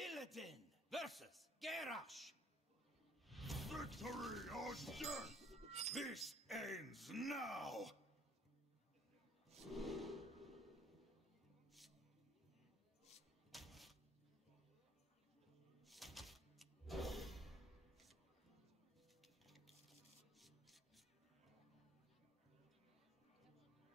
Illidan versus Garrosh. Victory or death! This ends now!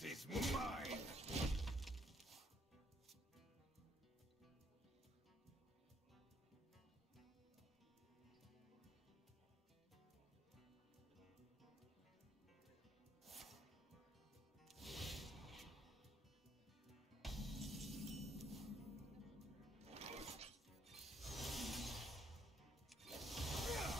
Vengeance is mine!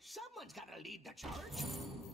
Someone's gotta lead the charge.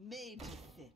made to fit.